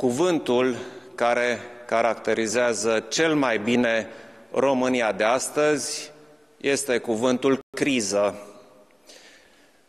cuvântul care caracterizează cel mai bine România de astăzi este cuvântul criză.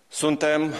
Suntem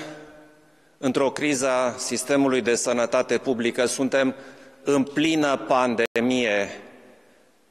într-o criză a sistemului de sănătate publică, suntem în plină pandemie.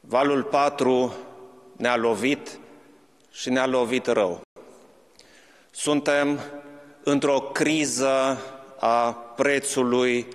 Valul 4 ne-a lovit și ne-a lovit rău. Suntem într-o criză a prețului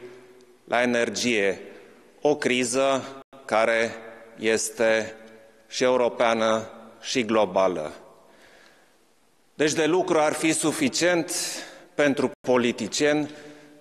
la energie, o criză care este și europeană și globală. Deci de lucru ar fi suficient pentru politicieni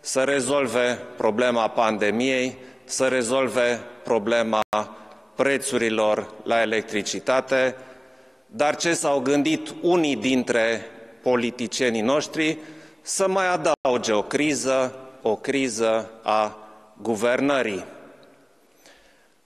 să rezolve problema pandemiei, să rezolve problema prețurilor la electricitate, dar ce s-au gândit unii dintre politicienii noștri să mai adauge o criză, o criză a guvernării.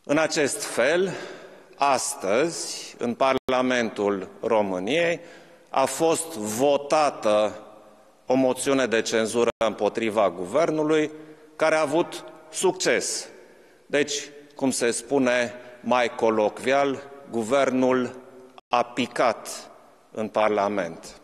În acest fel, astăzi, în Parlamentul României, a fost votată o moțiune de cenzură împotriva guvernului, care a avut succes. Deci, cum se spune mai colocvial, guvernul a picat în Parlament.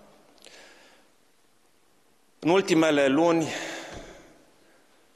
În ultimele luni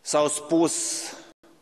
s-au spus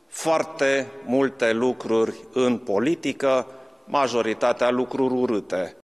foarte multe lucruri în politică, majoritatea lucruri urâte.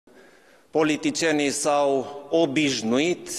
Politicienii s-au obișnuit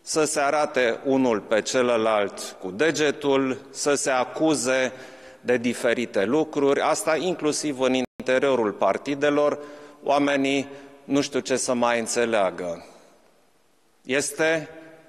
să se arate unul pe celălalt cu degetul, să se acuze de diferite lucruri, asta inclusiv în interiorul partidelor, oamenii nu știu ce să mai înțeleagă. Este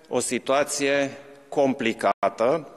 o situație complicată,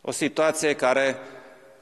o situație care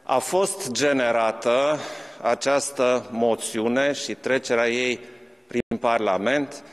a fost generată, această moțiune și trecerea ei prin Parlament,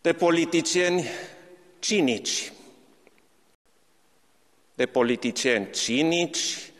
de politicieni cinici, de politicieni cinici,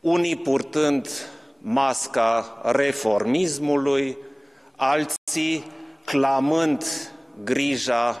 unii purtând masca reformismului, alții clamând grija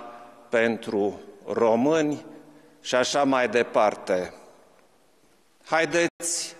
pentru români și așa mai departe. Haideți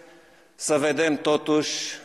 să vedem totuși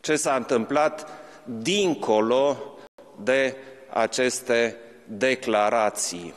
ce s-a întâmplat dincolo de aceste declarații.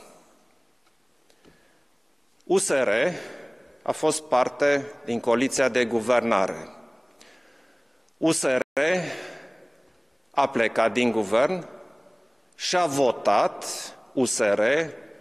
USR a fost parte din coaliția de guvernare. USR a plecat din guvern și a votat USR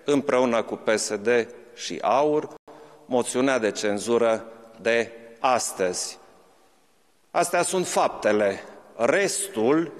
împreună cu PSD și AUR moțiunea de cenzură de astăzi. Astea sunt faptele. Restul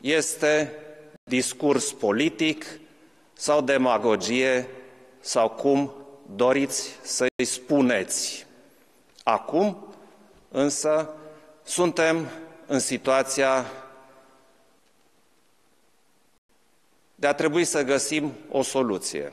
este discurs politic sau demagogie sau cum doriți să-i spuneți. Acum, însă, suntem în situația de a trebui să găsim o soluție.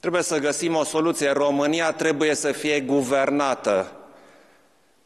Trebuie să găsim o soluție. România trebuie să fie guvernată.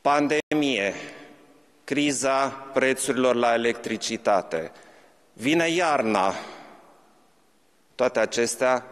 Pandemie, criza prețurilor la electricitate, vine iarna. Toate acestea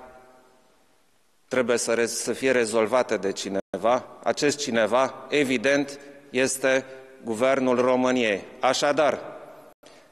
trebuie să, să fie rezolvate de cineva. Acest cineva, evident, este Guvernul României. Așadar,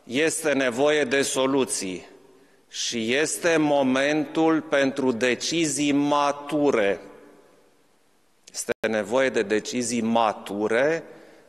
este nevoie de soluții și este momentul pentru decizii mature. Este nevoie de decizii mature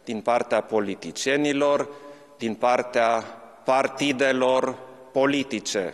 din partea politicienilor, din partea partidelor politice.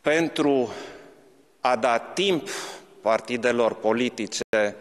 Pentru a da timp partidelor politice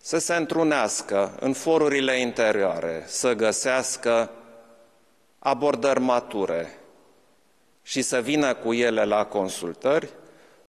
să se întrunească în forurile interioare, să găsească abordări mature, și să vină cu ele la consultări,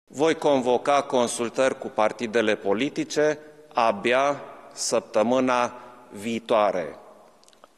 voi convoca consultări cu partidele politice abia săptămâna viitoare.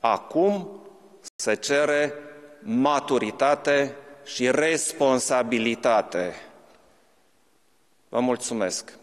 Acum se cere maturitate și responsabilitate. Vă mulțumesc!